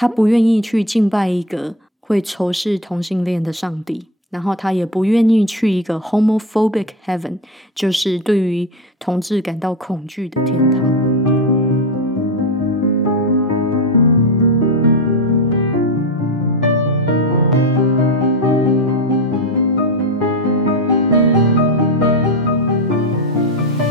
他不愿意去敬拜一个会仇视同性恋的上帝，然后他也不愿意去一个 homophobic heaven，就是对于同志感到恐惧的天堂。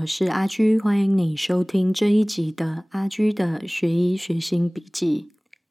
我是阿居，欢迎你收听这一集的阿居的学医学心笔记。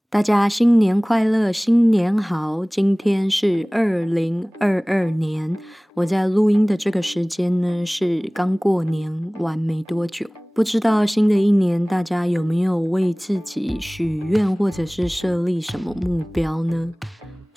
大家新年快乐，新年好！今天是二零二二年，我在录音的这个时间呢是刚过年完没多久。不知道新的一年大家有没有为自己许愿，或者是设立什么目标呢？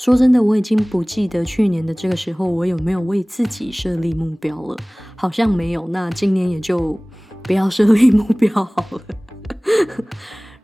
说真的，我已经不记得去年的这个时候我有没有为自己设立目标了，好像没有。那今年也就不要设立目标好了。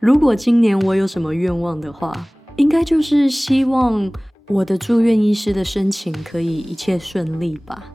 如果今年我有什么愿望的话，应该就是希望我的住院医师的申请可以一切顺利吧。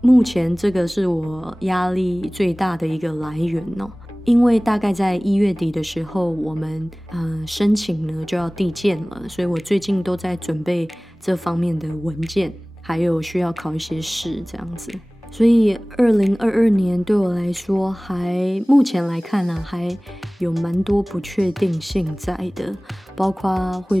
目前这个是我压力最大的一个来源哦。因为大概在一月底的时候，我们嗯申请呢就要递件了，所以我最近都在准备这方面的文件，还有需要考一些试这样子。所以二零二二年对我来说，还目前来看呢，还有蛮多不确定性在的，包括会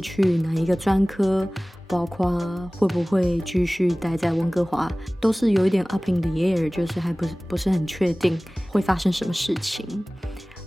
去哪一个专科。包括会不会继续待在温哥华，都是有一点 up in the air，就是还不是不是很确定会发生什么事情。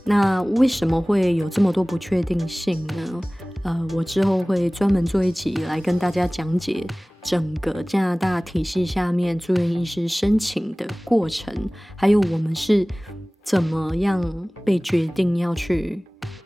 那为什么会有这么多不确定性呢？呃，我之后会专门做一集来跟大家讲解整个加拿大体系下面住院医师申请的过程，还有我们是怎么样被决定要去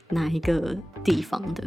哪一个地方的。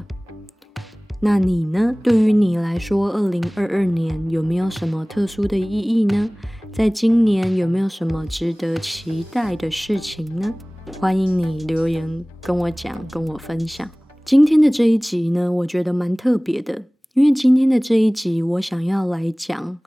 那你呢？对于你来说，二零二二年有没有什么特殊的意义呢？在今年有没有什么值得期待的事情呢？欢迎你留言跟我讲，跟我分享。今天的这一集呢，我觉得蛮特别的，因为今天的这一集，我想要来讲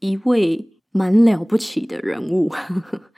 一位蛮了不起的人物。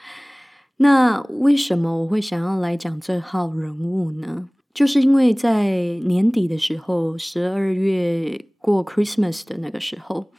那为什么我会想要来讲这号人物呢？就是因为在年底的时候，十二月过 Christmas 的那个时候，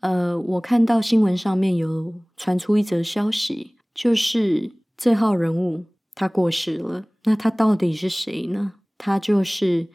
呃，我看到新闻上面有传出一则消息，就是这号人物他过世了。那他到底是谁呢？他就是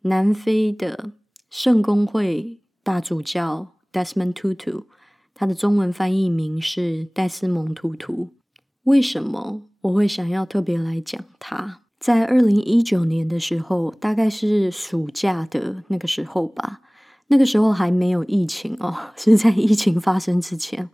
南非的圣公会大主教 Desmond Tutu，他的中文翻译名是戴斯蒙·图图。为什么我会想要特别来讲他？在二零一九年的时候，大概是暑假的那个时候吧。那个时候还没有疫情哦，是在疫情发生之前。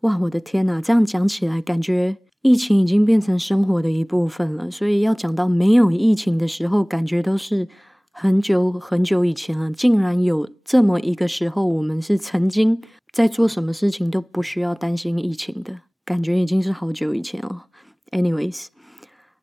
哇，我的天哪！这样讲起来，感觉疫情已经变成生活的一部分了。所以要讲到没有疫情的时候，感觉都是很久很久以前了。竟然有这么一个时候，我们是曾经在做什么事情都不需要担心疫情的感觉，已经是好久以前了。Anyways。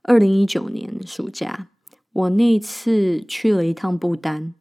二零一九年暑假，我那次去了一趟不丹，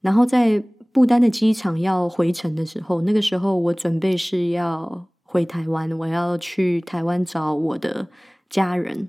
然后在不丹的机场要回程的时候，那个时候我准备是要回台湾，我要去台湾找我的家人。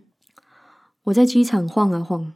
我在机场晃啊晃，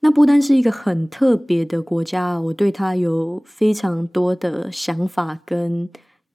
那不丹是一个很特别的国家，我对它有非常多的想法跟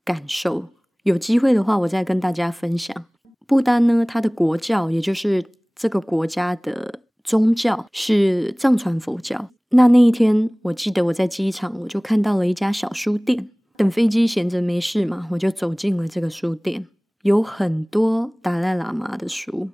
感受。有机会的话，我再跟大家分享。不丹呢，它的国教也就是。这个国家的宗教是藏传佛教。那那一天，我记得我在机场，我就看到了一家小书店。等飞机闲着没事嘛，我就走进了这个书店，有很多达赖喇嘛的书，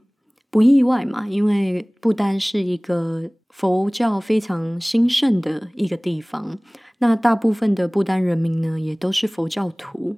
不意外嘛，因为不丹是一个佛教非常兴盛的一个地方，那大部分的不丹人民呢，也都是佛教徒，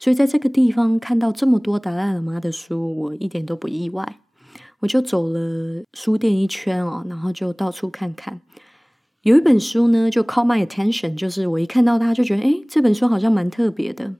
所以在这个地方看到这么多达赖喇嘛的书，我一点都不意外。我就走了书店一圈哦，然后就到处看看。有一本书呢，就 call my attention，就是我一看到它就觉得，哎，这本书好像蛮特别的。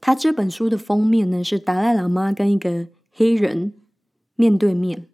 它这本书的封面呢是达赖喇嘛跟一个黑人面对面。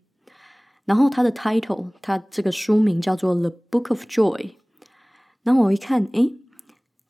然后它的 title，它这个书名叫做《The Book of Joy》。然后我一看，诶，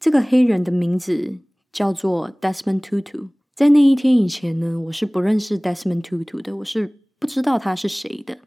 这个黑人的名字叫做 Desmond Tutu。在那一天以前呢，我是不认识 Desmond Tutu 的，我是不知道他是谁的。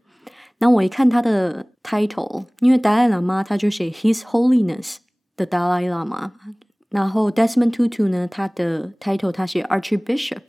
然后我一看他的 title，因为达赖喇嘛他就写 His Holiness 的达赖喇嘛，然后 Desmond Tutu 呢，他的 title 他写 Archbishop。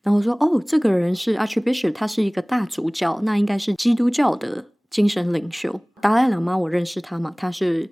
然后说：“哦，这个人是 Archbishop，他是一个大主教，那应该是基督教的精神领袖。达赖喇嘛，我认识他嘛，他是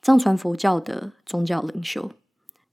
藏传佛教的宗教领袖。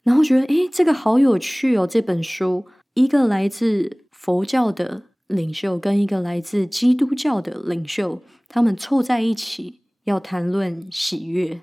然后觉得，诶，这个好有趣哦！这本书，一个来自佛教的领袖跟一个来自基督教的领袖，他们凑在一起要谈论喜悦。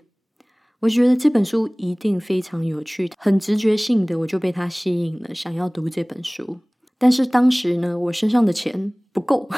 我觉得这本书一定非常有趣，很直觉性的，我就被他吸引了，想要读这本书。”但是当时呢，我身上的钱不够，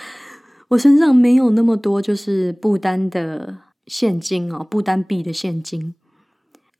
我身上没有那么多，就是不丹的现金啊，不丹币的现金，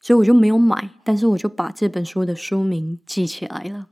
所以我就没有买。但是我就把这本书的书名记起来了，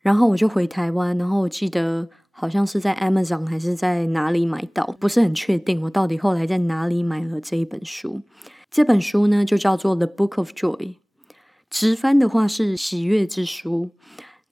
然后我就回台湾，然后我记得好像是在 Amazon 还是在哪里买到，不是很确定我到底后来在哪里买了这一本书。这本书呢，就叫做《The Book of Joy》，直翻的话是《喜悦之书》。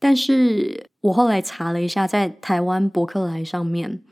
但是我后来查了一下，在台湾博客来上面，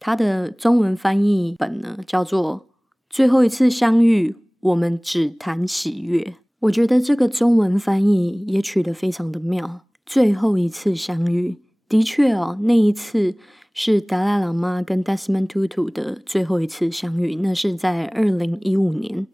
它的中文翻译本呢叫做《最后一次相遇，我们只谈喜悦》。我觉得这个中文翻译也取得非常的妙。最后一次相遇，的确哦，那一次是达赖喇嘛跟 Desmond Tutu 的最后一次相遇，那是在二零一五年。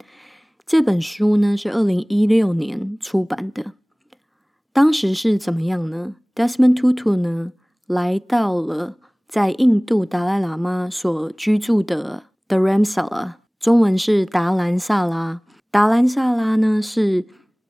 这本书呢是二零一六年出版的。当时是怎么样呢？Desmond Tutu 呢，来到了在印度达赖喇嘛所居住的 Dharamsala，中文是达兰萨拉。达兰萨拉呢，是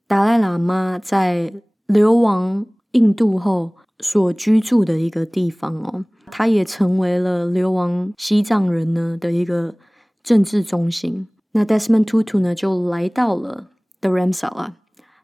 达赖喇嘛在流亡印度后所居住的一个地方哦。它也成为了流亡西藏人呢的一个政治中心。那 Desmond Tutu 呢，就来到了 The Ramsala，。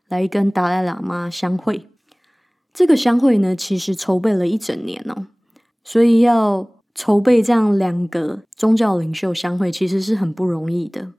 来跟达赖喇嘛相会，这个相会呢，其实筹备了一整年哦，所以要筹备这样两个宗教领袖相会，其实是很不容易的。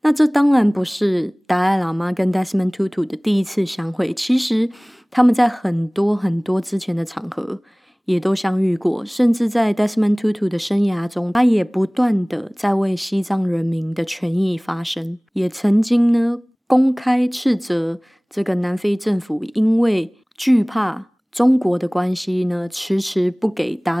那这当然不是达赖喇嘛跟 Desmond Tutu 的第一次相会，其实他们在很多很多之前的场合也都相遇过，甚至在 Desmond Tutu 的生涯中，他也不断的在为西藏人民的权益发声，也曾经呢公开斥责。这个南非政府因为惧怕中国的关系呢，迟迟不给达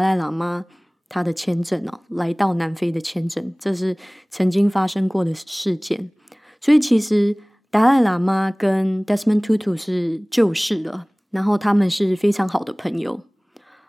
赖喇嘛他的签证哦，来到南非的签证，这是曾经发生过的事件。所以其实达赖喇嘛跟 Desmond Tutu 是旧识了，然后他们是非常好的朋友。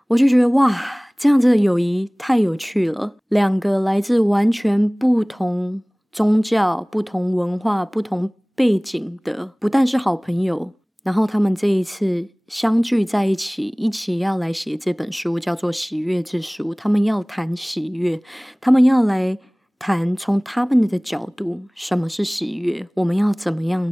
我就觉得哇，这样子的友谊太有趣了。两个来自完全不同宗教、不同文化、不同。背景的不但是好朋友，然后他们这一次相聚在一起，一起要来写这本书，叫做《喜悦之书》。他们要谈喜悦，他们要来谈从他们的角度，什么是喜悦？我们要怎么样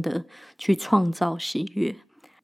的去创造喜悦？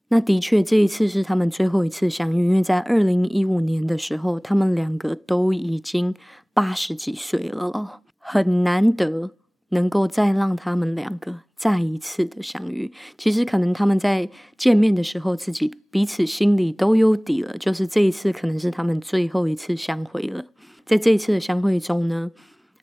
那的确，这一次是他们最后一次相遇，因为在二零一五年的时候，他们两个都已经八十几岁了，很难得。能够再让他们两个再一次的相遇，其实可能他们在见面的时候，自己彼此心里都有底了，就是这一次可能是他们最后一次相会了。在这一次的相会中呢，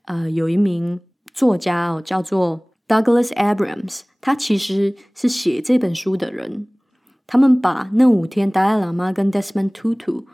呃，有一名作家哦，叫做 Douglas Abrams，他其实是写这本书的人。他们把那五天达赖喇嘛跟 Desmond Tutu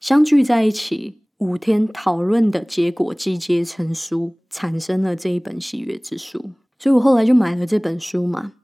相聚在一起。五天讨论的结果集结成书，产生了这一本喜悦之书。所以我后来就买了这本书嘛。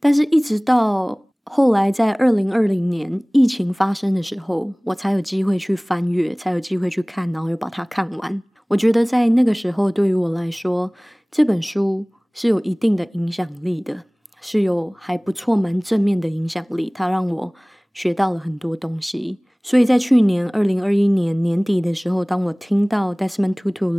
但是，一直到后来，在二零二零年疫情发生的时候，我才有机会去翻阅，才有机会去看，然后又把它看完。我觉得在那个时候，对于我来说，这本书是有一定的影响力的，是有还不错、蛮正面的影响力。它让我学到了很多东西。所以在去年二零二一年年底的时候，当我听到 Desmond Tutu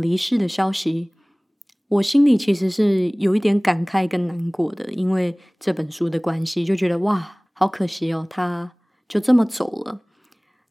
离世的消息，我心里其实是有一点感慨跟难过的，因为这本书的关系，就觉得哇，好可惜哦，他就这么走了。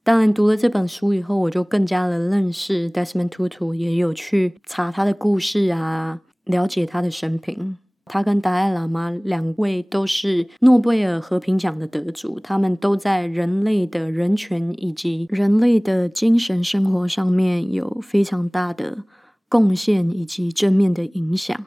当然，读了这本书以后，我就更加的认识 Desmond Tutu，也有去查他的故事啊，了解他的生平。他跟达赖喇嘛两位都是诺贝尔和平奖的得主，他们都在人类的人权以及人类的精神生活上面有非常大的贡献以及正面的影响。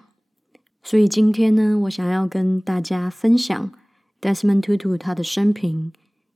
所以今天呢，我想要跟大家分享 Desmond Tutu 他的生平，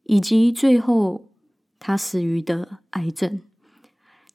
以及最后。他死于的癌症。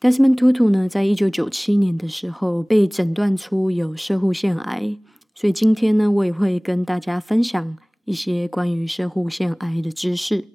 Desmond Tutu 呢，在一九九七年的时候被诊断出有射护腺癌，所以今天呢，我也会跟大家分享一些关于射护腺癌的知识。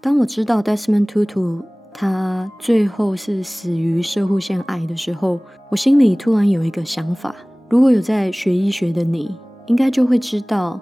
当我知道 Desmond Tutu 他最后是死于射护腺癌的时候，我心里突然有一个想法：如果有在学医学的你，应该就会知道。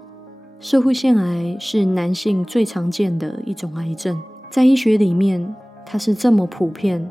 射护腺癌是男性最常见的一种癌症，在医学里面，它是这么普遍、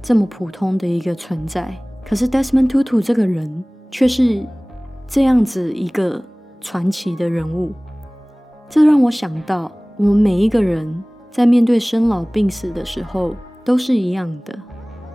这么普通的一个存在。可是 Desmond Tutu 这个人却是这样子一个传奇的人物，这让我想到，我们每一个人在面对生老病死的时候都是一样的。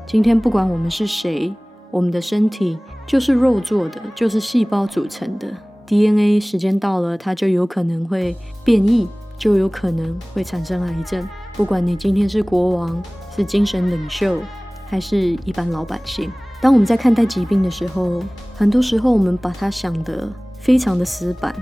今天不管我们是谁，我们的身体就是肉做的，就是细胞组成的。DNA 时间到了，它就有可能会变异，就有可能会产生癌症。不管你今天是国王、是精神领袖，还是一般老百姓，当我们在看待疾病的时候，很多时候我们把它想得非常的死板。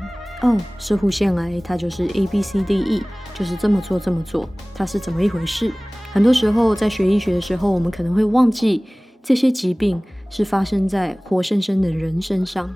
哦，射护腺癌它就是 A B C D E，就是这么做这么做，它是怎么一回事？很多时候在学医学的时候，我们可能会忘记这些疾病是发生在活生生的人身上。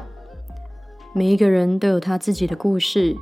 每一个人都有他自己的故事，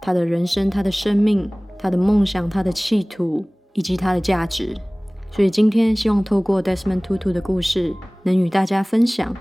他的人生、他的生命、他的梦想、他的企图以及他的价值。所以今天希望透过 Desmond Tutu 的故事，能与大家分享。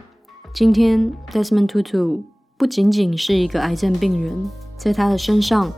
今天 Desmond Tutu 不仅仅是一个癌症病人，在他的身上，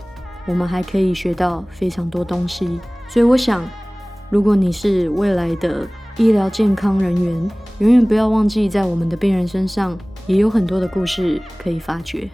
我们还可以学到非常多东西。所以我想，如果你是未来的医疗健康人员，永远不要忘记在我们的病人身上。也有很多的故事可以发掘。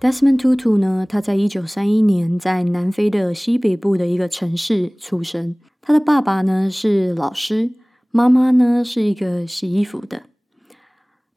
Desmond Tutu 呢？他在一九三一年在南非的西北部的一个城市出生。他的爸爸呢是老师，妈妈呢是一个洗衣服的。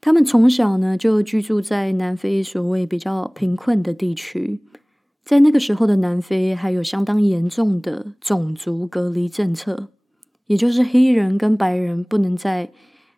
他们从小呢就居住在南非所谓比较贫困的地区。在那个时候的南非，还有相当严重的种族隔离政策。也就是黑人跟白人不能在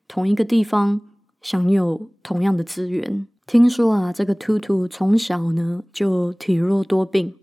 同一个地方享有同样的资源。听说啊，这个兔兔从小呢就体弱多病，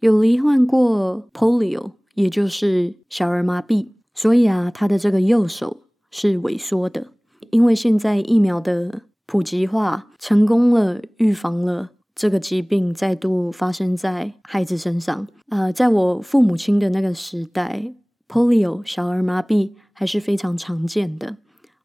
有罹患过 polio，也就是小儿麻痹，所以啊，他的这个右手是萎缩的。因为现在疫苗的普及化，成功了预防了这个疾病再度发生在孩子身上。呃，在我父母亲的那个时代。Polio 小儿麻痹还是非常常见的，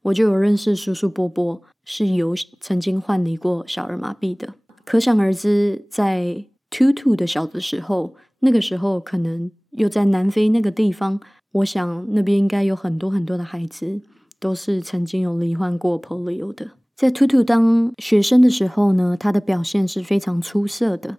我就有认识叔叔伯伯是有曾经患离过小儿麻痹的，可想而知，在 two two 的小的时候，那个时候可能又在南非那个地方，我想那边应该有很多很多的孩子都是曾经有罹患过 polio 的。在 two two 当学生的时候呢，他的表现是非常出色的。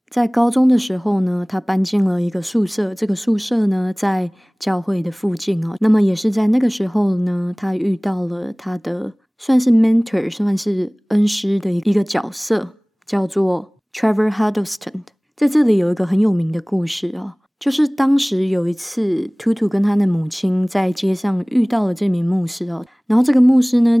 在高中的时候呢，他搬进了一个宿舍。这个宿舍呢，在教会的附近哦。那么也是在那个时候呢，他遇到了他的算是 mentor，算是恩师的一个角色，叫做 Trevor Huddleston。在这里有一个很有名的故事哦，就是当时有一次，Tutu 跟他的母亲在街上遇到了这名牧师哦。然后这个牧师呢，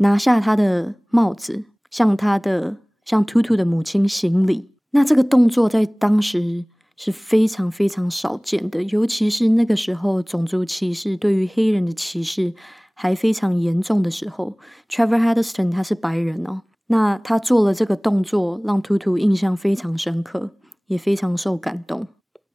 拿下他的帽子，向他的向 Tutu 的母亲行礼。那这个动作在当时是非常非常少见的，尤其是那个时候种族歧视对于黑人的歧视还非常严重的时候。Trevor Huddleston 他是白人哦，那他做了这个动作，让图图印象非常深刻，也非常受感动。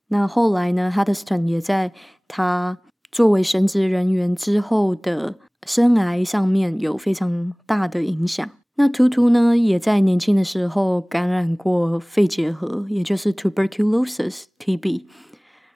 那后来呢，Huddleston 也在他作为神职人员之后的生涯上面有非常大的影响。那图图呢，也在年轻的时候感染过肺结核，也就是 tuberculosis（TB）。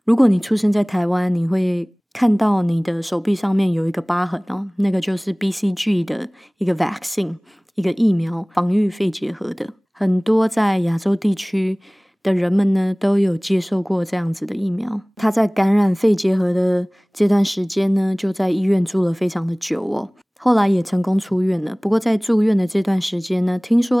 如果你出生在台湾，你会看到你的手臂上面有一个疤痕哦，那个就是 BCG 的一个 vaccine，一个疫苗防御肺结核的。很多在亚洲地区的人们呢，都有接受过这样子的疫苗。他在感染肺结核的这段时间呢，就在医院住了非常的久哦。后来也成功出院了。不过在住院的这段时间呢，听说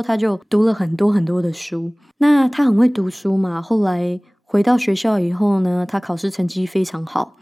他就读了很多很多的书。那他很会读书嘛。后来回到学校以后呢，他考试成绩非常好，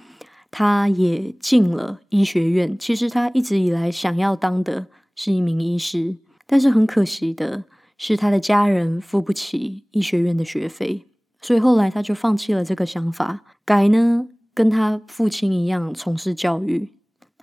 他也进了医学院。其实他一直以来想要当的是一名医师，但是很可惜的。是他的家人付不起医学院的学费，所以后来他就放弃了这个想法，改呢跟他父亲一样从事教育，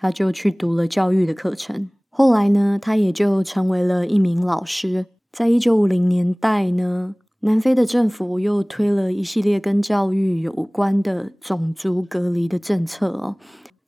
他就去读了教育的课程。后来呢，他也就成为了一名老师。在一九五零年代呢，南非的政府又推了一系列跟教育有关的种族隔离的政策哦。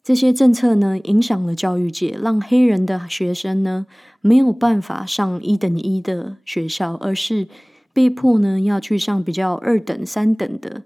这些政策呢，影响了教育界，让黑人的学生呢没有办法上一等一的学校，而是被迫呢要去上比较二等、三等的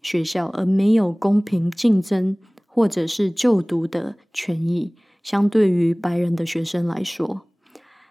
学校，而没有公平竞争或者是就读的权益。相对于白人的学生来说，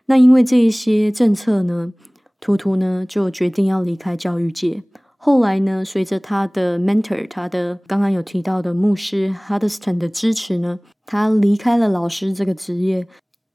那因为这一些政策呢，图图呢就决定要离开教育界。后来呢，随着他的 mentor，他的刚刚有提到的牧师 Huddleston 的支持呢，他离开了老师这个职业，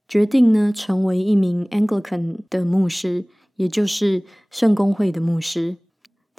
决定呢成为一名 Anglican 的牧师，也就是圣公会的牧师。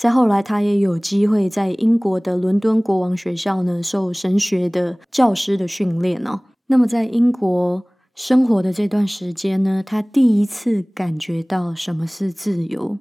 再后来，他也有机会在英国的伦敦国王学校呢受神学的教师的训练哦。那么在英国生活的这段时间呢，他第一次感觉到什么是自由，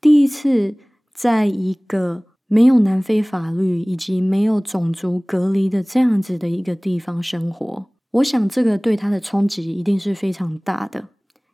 第一次。在一个没有南非法律以及没有种族隔离的这样子的一个地方生活，我想这个对他的冲击一定是非常大的。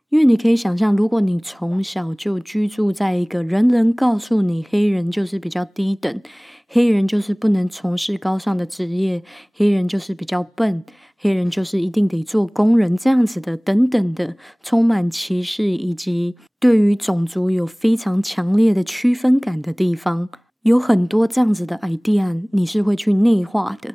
因为你可以想象，如果你从小就居住在一个人人告诉你黑人就是比较低等，黑人就是不能从事高尚的职业，黑人就是比较笨，黑人就是一定得做工人这样子的等等的，充满歧视以及对于种族有非常强烈的区分感的地方，有很多这样子的 idea，你是会去内化的，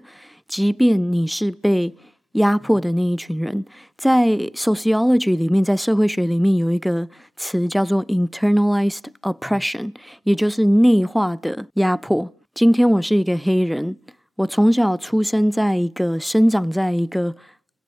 即便你是被。压迫的那一群人，在 sociology 里面，在社会学里面有一个词叫做 internalized oppression，也就是内化的压迫。今天我是一个黑人，我从小出生在一个生长在一个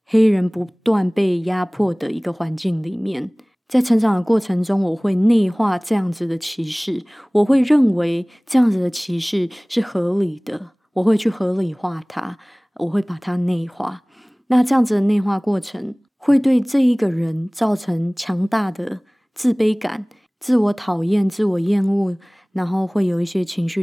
黑人不断被压迫的一个环境里面，在成长的过程中，我会内化这样子的歧视，我会认为这样子的歧视是合理的，我会去合理化它，我会把它内化。那这样子的内化过程，会对这一个人造成强大的自卑感、自我讨厌、自我厌恶，然后会有一些情绪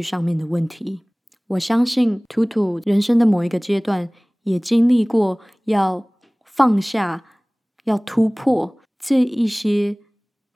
上面的问题。我相信图图人生的某一个阶段，也经历过要放下、要突破这一些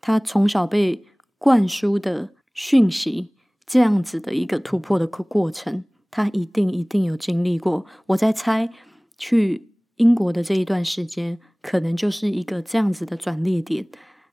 他从小被灌输的讯息，这样子的一个突破的过程，他一定一定有经历过。我在猜去。英国的这一段时间，可能就是一个这样子的转捩点。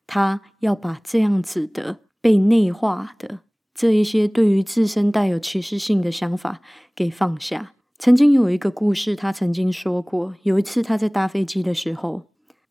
他要把这样子的被内化的这一些对于自身带有歧视性的想法给放下。曾经有一个故事，他曾经说过，有一次他在搭飞机的时候，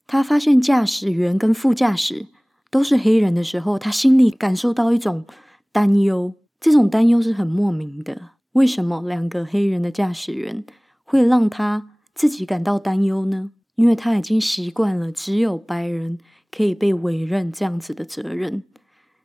他发现驾驶员跟副驾驶都是黑人的时候，他心里感受到一种担忧。这种担忧是很莫名的。为什么两个黑人的驾驶员会让他？自己感到担忧呢，因为他已经习惯了只有白人可以被委任这样子的责任，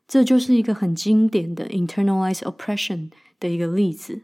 这就是一个很经典的 internalized oppression 的一个例子。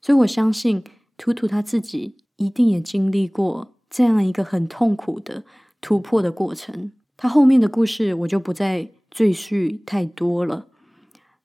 所以我相信图图他自己一定也经历过这样一个很痛苦的突破的过程。他后面的故事我就不再赘述太多了，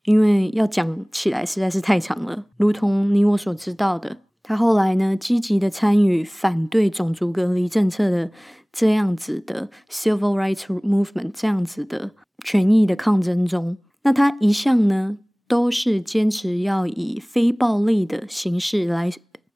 因为要讲起来实在是太长了。如同你我所知道的。他后来呢，积极的参与反对种族隔离政策的这样子的 civil rights movement 这样子的权益的抗争中。那他一向呢，都是坚持要以非暴力的形式来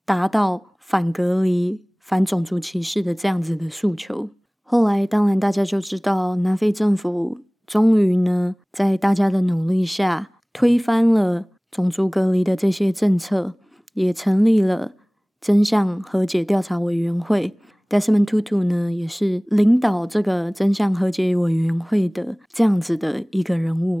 达到反隔离、反种族歧视的这样子的诉求。后来，当然大家就知道，南非政府终于呢，在大家的努力下，推翻了种族隔离的这些政策。也成立了真相和解调查委员会，Desmond Tutu 呢，也是领导这个真相和解委员会的这样子的一个人物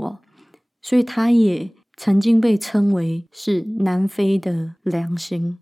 哦，所以他也曾经被称为是南非的良心。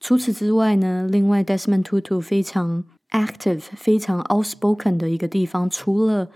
除此之外呢，另外 Desmond Tutu 非常 active、非常 outspoken 的一个地方，除了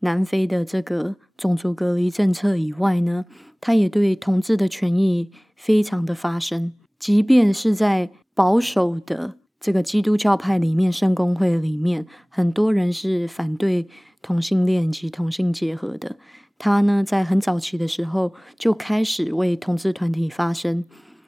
南非的这个种族隔离政策以外呢，他也对同志的权益非常的发声，即便是在保守的这个基督教派里面，圣公会里面，很多人是反对同性恋及同性结合的。他呢，在很早期的时候就开始为同志团体发声，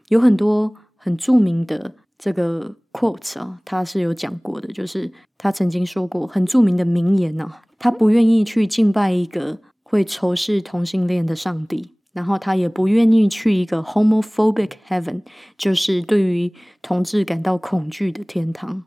有很多很著名的这个 quotes 啊，他是有讲过的，就是他曾经说过很著名的名言呢。他不愿意去敬拜一个会仇视同性恋的上帝，然后他也不愿意去一个 homophobic heaven，就是对于同志感到恐惧的天堂。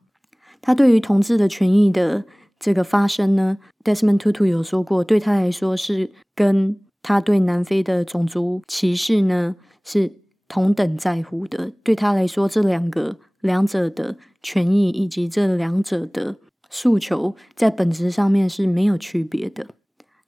他对于同志的权益的这个发声呢，Desmond Tutu 有说过，对他来说是跟他对南非的种族歧视呢是同等在乎的。对他来说，这两个两者的权益以及这两者的。诉求在本质上面是没有区别的。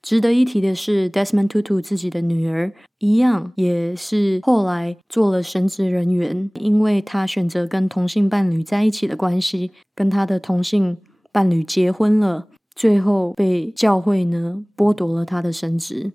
值得一提的是，Desmond Tutu 自己的女儿一样，也是后来做了神职人员，因为他选择跟同性伴侣在一起的关系，跟他的同性伴侣结婚了，最后被教会呢剥夺了他的神职。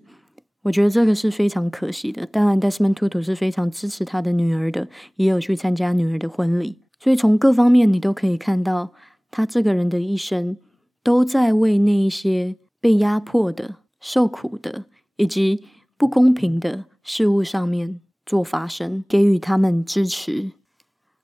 我觉得这个是非常可惜的。当然，Desmond Tutu 是非常支持他的女儿的，也有去参加女儿的婚礼。所以从各方面你都可以看到。他这个人的一生都在为那一些被压迫的、受苦的以及不公平的事物上面做发声，给予他们支持。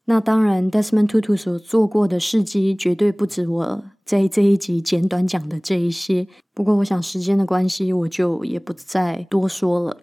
那当然，Desmond Tutu 所做过的事迹绝对不止我在这一集简短讲的这一些。不过，我想时间的关系，我就也不再多说了。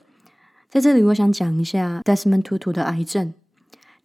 在这里，我想讲一下 Desmond Tutu 的癌症。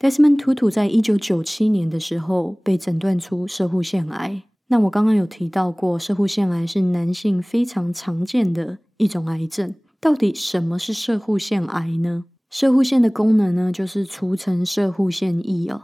Desmond Tutu 在一九九七年的时候被诊断出射护腺癌。那我刚刚有提到过，射护腺癌是男性非常常见的一种癌症。到底什么是射护腺癌呢？射护腺的功能呢，就是储存射护腺液哦。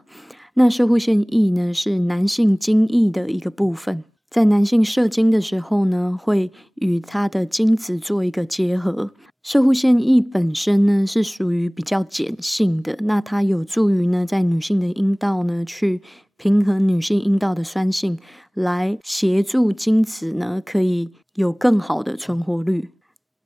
那射护腺液呢，是男性精液的一个部分，在男性射精的时候呢，会与他的精子做一个结合。射护腺液本身呢是属于比较碱性的，那它有助于呢在女性的阴道呢去平衡女性阴道的酸性，来协助精子呢可以有更好的存活率。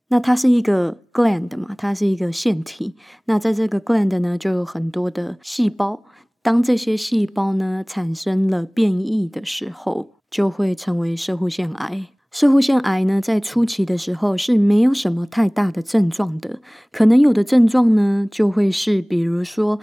那它是一个 gland 嘛，它是一个腺体。那在这个 gland 呢就有很多的细胞，当这些细胞呢产生了变异的时候，就会成为射护腺癌。射护腺癌呢，在初期的时候是没有什么太大的症状的，可能有的症状呢，就会是比如说，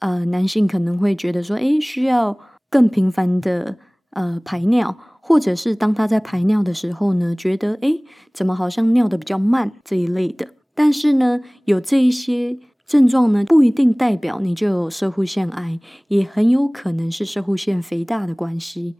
呃，男性可能会觉得说，诶，需要更频繁的呃排尿，或者是当他在排尿的时候呢，觉得诶，怎么好像尿的比较慢这一类的。但是呢，有这一些症状呢，不一定代表你就有射护腺癌，也很有可能是射护腺肥大的关系，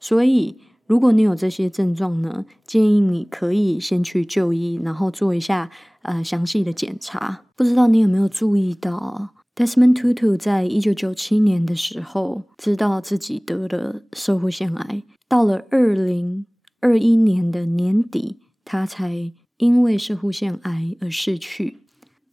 所以。如果你有这些症状呢，建议你可以先去就医，然后做一下呃详细的检查。不知道你有没有注意到，Desmond Tutu 在一九九七年的时候知道自己得了射护腺癌，到了二零二一年的年底，他才因为射护腺癌而逝去。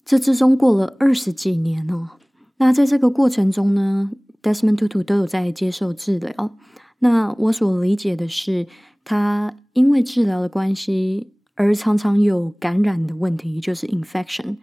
这之中过了二十几年哦。那在这个过程中呢，Desmond Tutu 都有在接受治疗。那我所理解的是，他因为治疗的关系而常常有感染的问题，就是 infection。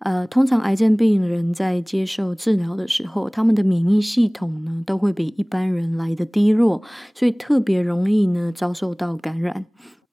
呃，通常癌症病人在接受治疗的时候，他们的免疫系统呢都会比一般人来的低弱，所以特别容易呢遭受到感染。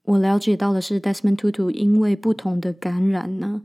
我了解到的是，Desmond Tutu 因为不同的感染呢，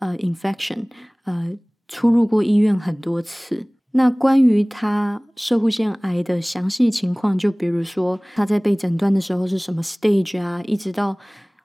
呃，infection，呃，出入过医院很多次。那关于他射护腺癌的详细情况，就比如说他在被诊断的时候是什么 stage 啊，一直到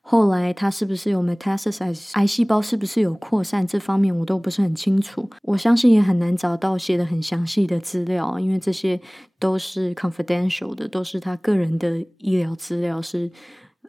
后来他是不是有 metastasis 癌细胞是不是有扩散，这方面我都不是很清楚。我相信也很难找到写的很详细的资料，因为这些都是 confidential 的，都是他个人的医疗资料，是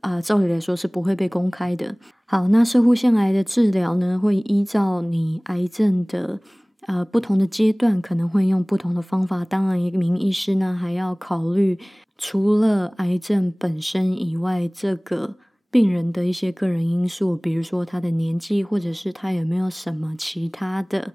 啊，照理来说是不会被公开的。好，那射护腺癌的治疗呢，会依照你癌症的。呃，不同的阶段可能会用不同的方法。当然，一名医师呢还要考虑除了癌症本身以外，这个病人的一些个人因素，比如说他的年纪，或者是他有没有什么其他的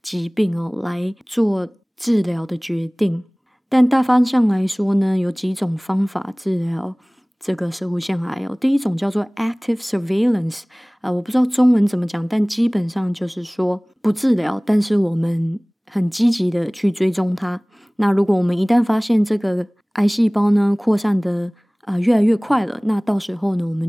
疾病哦，来做治疗的决定。但大方向来说呢，有几种方法治疗。这个射护腺癌哦，第一种叫做 active surveillance，啊，我不知道中文怎么讲，但基本上就是说不治疗，但是我们很积极的去追踪它。那如果我们一旦发现这个癌细胞呢扩散的啊越来越快了，那到时候呢，我们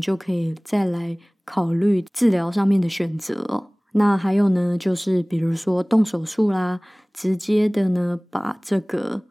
就可以再来考虑治疗上面的选择哦。那还有呢，就是比如说动手术啦，直接的呢把这个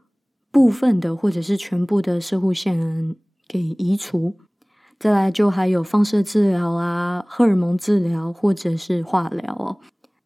部分的或者是全部的射护腺。给移除，再来就还有放射治疗啊、荷尔蒙治疗或者是化疗哦。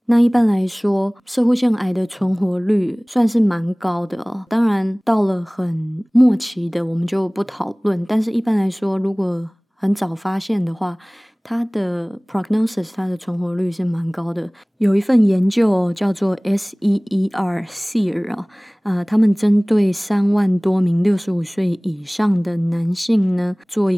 那一般来说，射护腺癌的存活率算是蛮高的哦。当然，到了很末期的，我们就不讨论。但是一般来说，如果很早发现的话，它的 prognosis，它的存活率是蛮高的。有一份研究哦叫做 SEER SEER 啊，啊，他们针对三万多名六十五岁以上的男性呢做一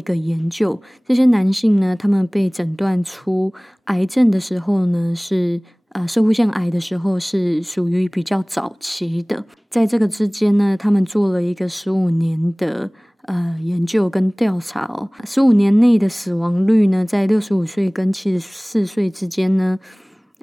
个研究。这些男性呢，他们被诊断出癌症的时候呢，是啊，射护腺癌的时候是属于比较早期的。在这个之间呢，他们做了一个十五年的。呃，研究跟调查哦，十五年内的死亡率呢，在六十五岁跟七十四岁之间呢，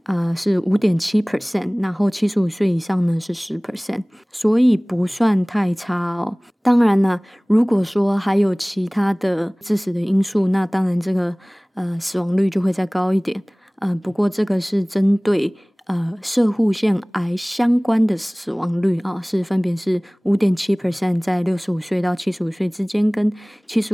啊是五点七 percent，然后七十五岁以上呢是十 percent，所以不算太差哦。当然呢，如果说还有其他的致死的因素，那当然这个呃死亡率就会再高一点。嗯，不过这个是针对。呃，射护腺癌相关的死亡率啊，是分别是五点七 percent，在六十五岁到七十五岁之间，跟七十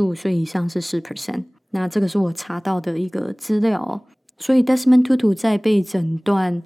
五岁以上是四 percent。那这个是我查到的一个资料。哦所以，Desmond Tutu 在被诊断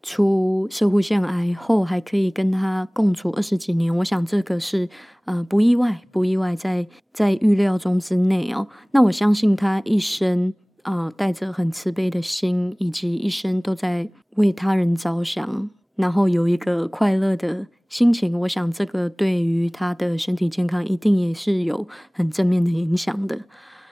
出射护腺癌后，还可以跟他共处二十几年，我想这个是呃不意外，不意外，在在预料中之内哦。那我相信他一生啊，带着很慈悲的心，以及一生都在。为他人着想，然后有一个快乐的心情，我想这个对于他的身体健康一定也是有很正面的影响的。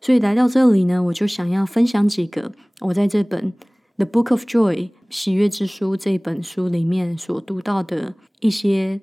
所以来到这里呢，我就想要分享几个我在这本《The Book of Joy》喜悦之书这本书里面所读到的一些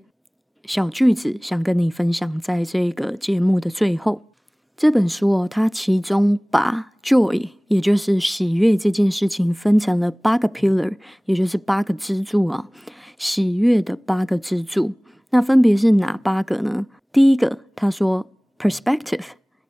小句子，想跟你分享。在这个节目的最后。这本书哦，它其中把 joy，也就是喜悦这件事情，分成了八个 pillar，也就是八个支柱啊。喜悦的八个支柱，那分别是哪八个呢？第一个，他说 perspective，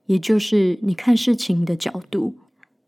也就是你看事情的角度。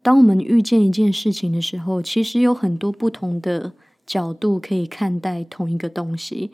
当我们遇见一件事情的时候，其实有很多不同的角度可以看待同一个东西。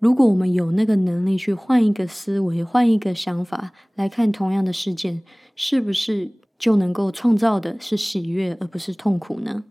如果我们有那个能力去换一个思维、换一个想法来看同样的事件，是不是就能够创造的是喜悦而不是痛苦呢？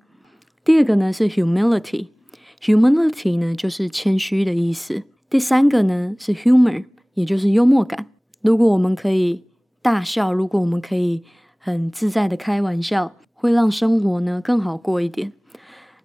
第二个呢是 humility，humility 呢就是谦虚的意思。第三个呢是 humor，也就是幽默感。如果我们可以大笑，如果我们可以很自在的开玩笑，会让生活呢更好过一点。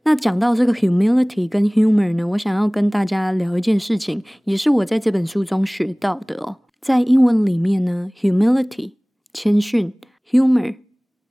那讲到这个 humility 跟 humor 呢，我想要跟大家聊一件事情，也是我在这本书中学到的哦。在英文里面呢，humility 谦逊，humor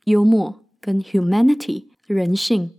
幽默，跟 humanity 人性，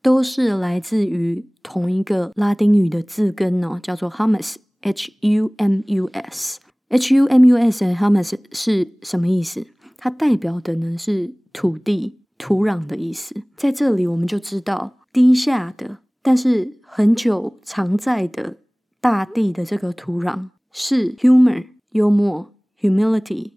都是来自于同一个拉丁语的字根哦，叫做 humus，h u m u s，h u m u s 和 humus 是什么意思？它代表的呢是土地、土壤的意思。在这里我们就知道。低下的，但是很久常在的大地的这个土壤，是 humor 幽默、humility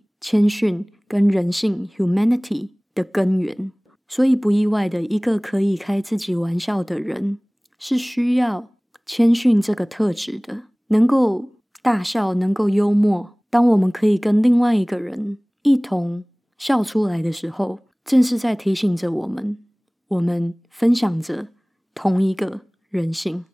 谦逊跟人性 humanity 的根源。所以不意外的，一个可以开自己玩笑的人，是需要谦逊这个特质的。能够大笑，能够幽默，当我们可以跟另外一个人一同笑出来的时候，正是在提醒着我们。我们分享着同一个人性，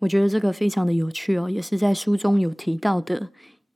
我觉得这个非常的有趣哦，也是在书中有提到的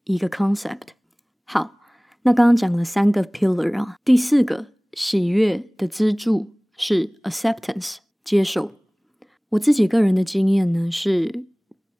一个 concept。好，那刚刚讲了三个 pillar 啊，第四个喜悦的支柱是 acceptance，接受。我自己个人的经验呢，是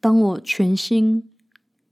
当我全心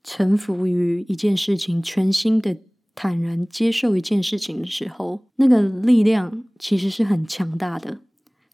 臣服于一件事情，全心的坦然接受一件事情的时候，那个力量其实是很强大的。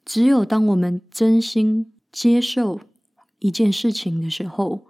只有当我们真心接受一件事情的时候，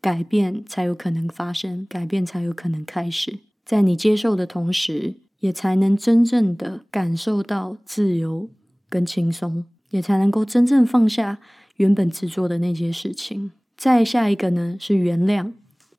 改变才有可能发生，改变才有可能开始。在你接受的同时，也才能真正的感受到自由跟轻松，也才能够真正放下原本执着的那些事情。再下一个呢是原谅，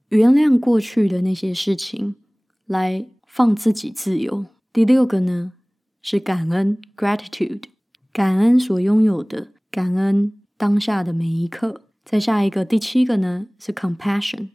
原谅过去的那些事情，来放自己自由。第六个呢是感恩 （gratitude）。感恩所拥有的，感恩当下的每一刻。再下一个，第七个呢是 compassion，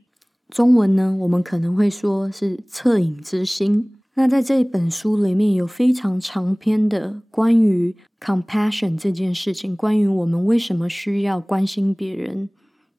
中文呢我们可能会说是恻隐之心。那在这本书里面有非常长篇的关于 compassion 这件事情，关于我们为什么需要关心别人，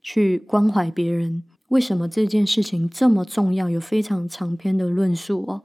去关怀别人，为什么这件事情这么重要，有非常长篇的论述哦。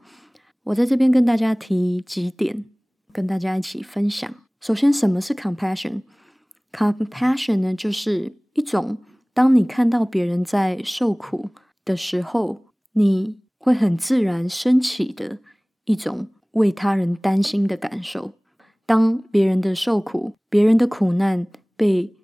我在这边跟大家提几点，跟大家一起分享。首先，什么是 compassion？compassion 呢，就是一种当你看到别人在受苦的时候，你会很自然升起的一种为他人担心的感受。当别人的受苦、别人的苦难被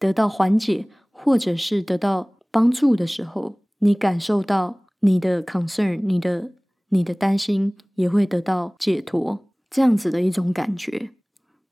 得到缓解，或者是得到帮助的时候，你感受到你的 concern、你的你的担心也会得到解脱，这样子的一种感觉。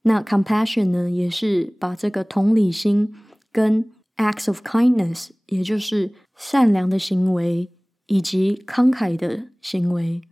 那 compassion 呢，也是把这个同理心跟 acts of kindness，也就是善良的行为以及慷慨的行为，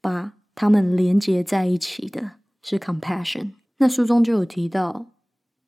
把它们连接在一起的，是 compassion。那书中就有提到，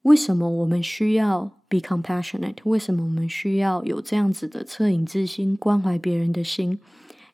为什么我们需要 be compassionate？为什么我们需要有这样子的恻隐之心，关怀别人的心？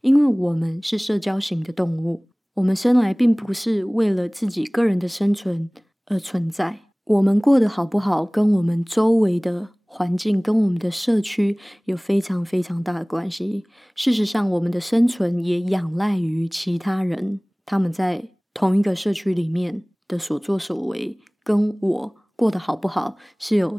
因为我们是社交型的动物，我们生来并不是为了自己个人的生存。而存在，我们过得好不好，跟我们周围的环境、跟我们的社区有非常非常大的关系。事实上，我们的生存也仰赖于其他人，他们在同一个社区里面的所作所为，跟我过得好不好是有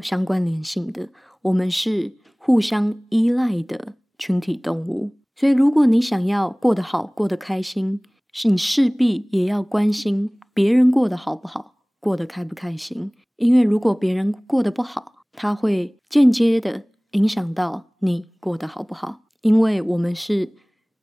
相关联性的。我们是互相依赖的群体动物，所以如果你想要过得好、过得开心，是你势必也要关心别人过得好不好。过得开不开心？因为如果别人过得不好，他会间接的影响到你过得好不好。因为我们是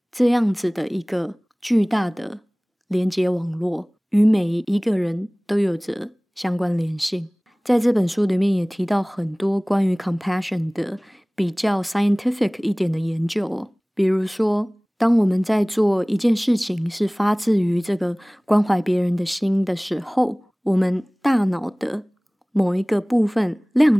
这样子的一个巨大的连接网络，与每一个人都有着相关联性。在这本书里面也提到很多关于 compassion 的比较 scientific 一点的研究哦，比如说，当我们在做一件事情是发自于这个关怀别人的心的时候。我们大脑的某一个部分亮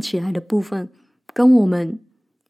起来的部分，跟我们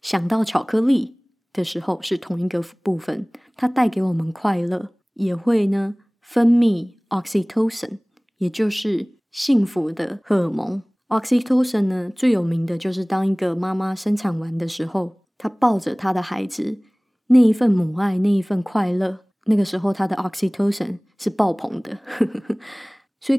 想到巧克力的时候是同一个部分，它带给我们快乐，也会呢分泌 oxytocin，也就是幸福的荷尔蒙。oxytocin 呢最有名的就是当一个妈妈生产完的时候，她抱着她的孩子，那一份母爱，那一份快乐，那个时候她的 oxytocin 是爆棚的。所以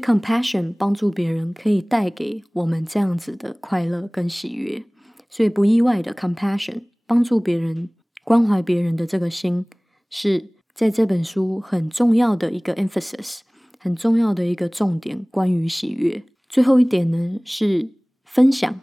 ，compassion 帮助别人可以带给我们这样子的快乐跟喜悦。所以不意外的，compassion 帮助别人、关怀别人的这个心，是在这本书很重要的一个 emphasis，很重要的一个重点。关于喜悦，最后一点呢是分享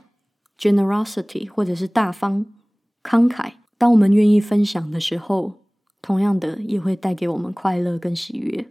generosity，或者是大方慷慨。当我们愿意分享的时候，同样的也会带给我们快乐跟喜悦。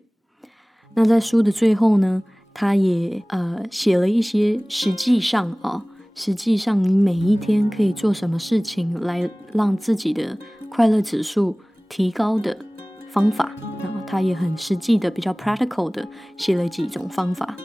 那在书的最后呢，他也呃写了一些实际上啊，实际上你每一天可以做什么事情来让自己的快乐指数提高的方法。然后他也很实际的、比较 practical 的写了几种方法。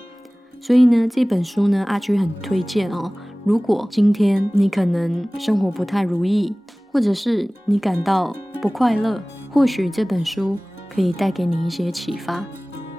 所以呢，这本书呢，阿居很推荐哦。如果今天你可能生活不太如意，或者是你感到不快乐，或许这本书可以带给你一些启发。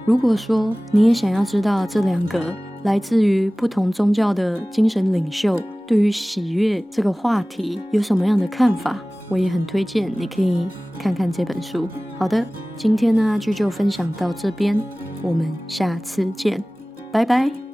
如果说你也想要知道这两个来自于不同宗教的精神领袖对于喜悦这个话题有什么样的看法，我也很推荐你可以看看这本书。好的，今天呢就就分享到这边，我们下次见，拜拜。